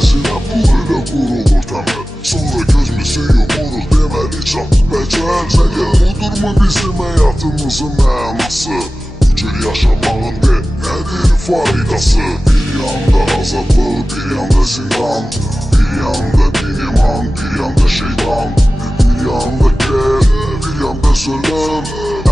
Öylesine buluyla kurul ortamı Sonra gözmesi yok olur demeli çok becercege Budur mu bizim hayatımızın manası Bu tür yaşamanın de nedir faydası? Bir yanda azaplı bir yanda zindan. Bir yanda din iman bir yanda şeytan. Bir yanda gel bir yanda söylem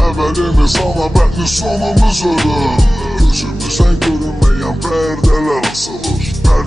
Evvelimiz ana betli sonumuz ölüm.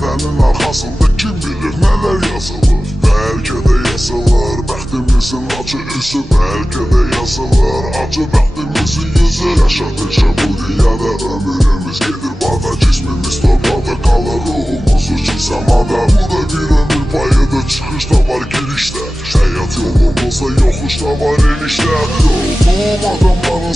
Pərdənin arxasında kim bilir nələr yazılır. Bəlkə də yazılır bəxtimizin acı üzü Bəlkə də yazılır acı bəxtimizin yüzü. Yaşadıkca bu dünyada ömrümüz gedir bada Cismimiz torpaqda qalır ruhumuz uçur səmada Bu da bir ömür payıdır. Çıxışda var girişdə Həyat yolumuzda yoxuşda var enişdə Yoruldum adamların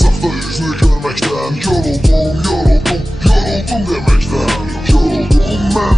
saxta üzünü görməkdən Yoruldum, yoruldum, yoruldum deməkdən Yoruldum mən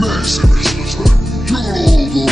Neyse bir sözlə Yoruldum,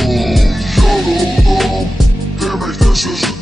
yoruldum Deməkdən sözün düzünü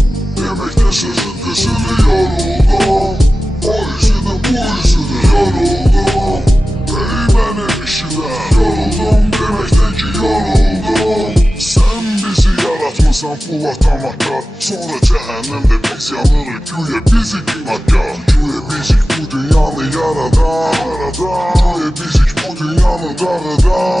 yaratmısan Polat amakar Sonra cəhənnəmdə biz yanırıq Güya bizi günahkar Güya bizik bu dünyanı yaradan Güya bizik bu dünyanı dağıdan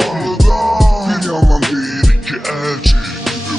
Bir yandan deyirik ki bu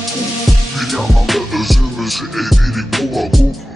Bir yandan da özümüzü edirik bu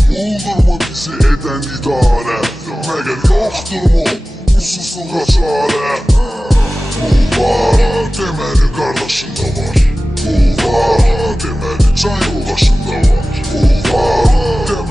Buldur mu bizi eden idarə Məgər yoxdur mu bu susluğa çarə Pul var, deməli qardaşında var. Pul var,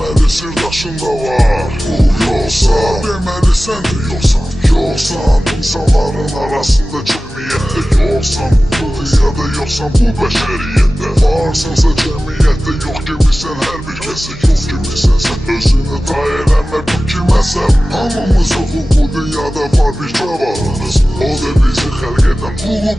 deməli sirdaşında var. Pul yoxsa, deməli sən də yoxsan Yoxsan, insanların arasında cəmiyyətdə yoxsan Bu dünyada yoxsan, bu bəşəriyyətdə Varsınsa cəmiyyətdə yox kimisən Hər bir kəsə yox kimisən Sən özünü tay eləmə bu kiməsən Hamımız yoxuq bu dünyada var bir cavanımız O da bizi xəlq edən ulu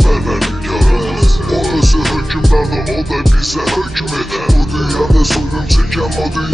pərvərdigarımız O özü hökümdardır, o da bizə hökm edən Bu dünyada zulüm çəkən, o dünyada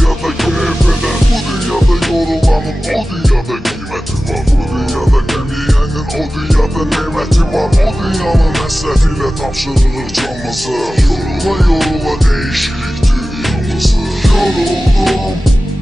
dünyada kıymetim var Bu dünyada gelmeyenin o dünyada nimeti var O dünyanın hasretiyle tapşırır canlısı Yorula yorula değişiklik dünyamızı Yoruldum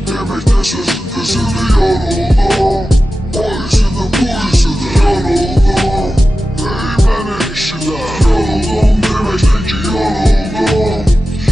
demekte de sözün gözünü yoruldum O yüzünü bu yüzünü yoruldum. Ey beni işler Yoruldum demekte de ki yoruldum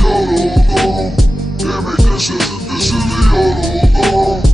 Yoruldum demekte de sözün yoruldum